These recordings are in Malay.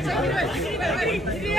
広い。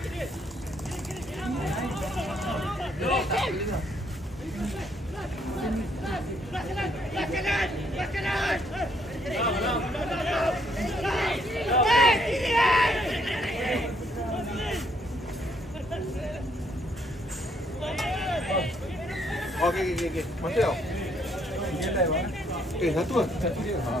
给他炖，他炖哈。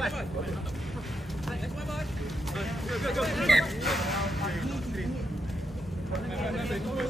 Go, go, go.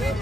take,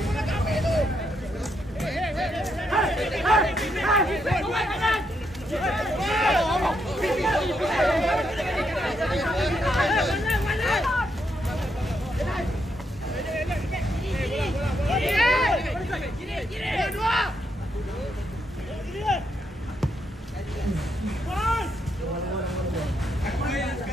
take.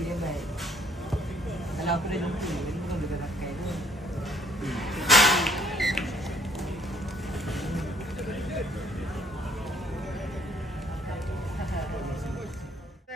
Dia baik. Kalau aku dah jumpa, dia bukan dia pakai tu.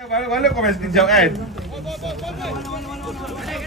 Malu kau mesti jawab kan?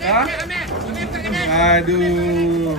Ha? Aduh.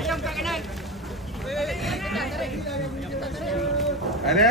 Ada?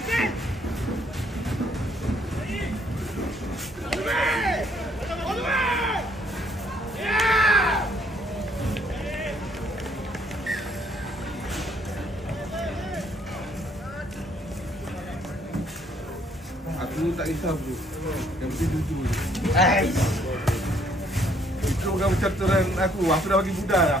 Itu bukan macam turan aku. Aku dah bagi budak dah.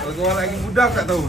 Kalau kau orang lagi budak tak tahu.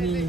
Ni.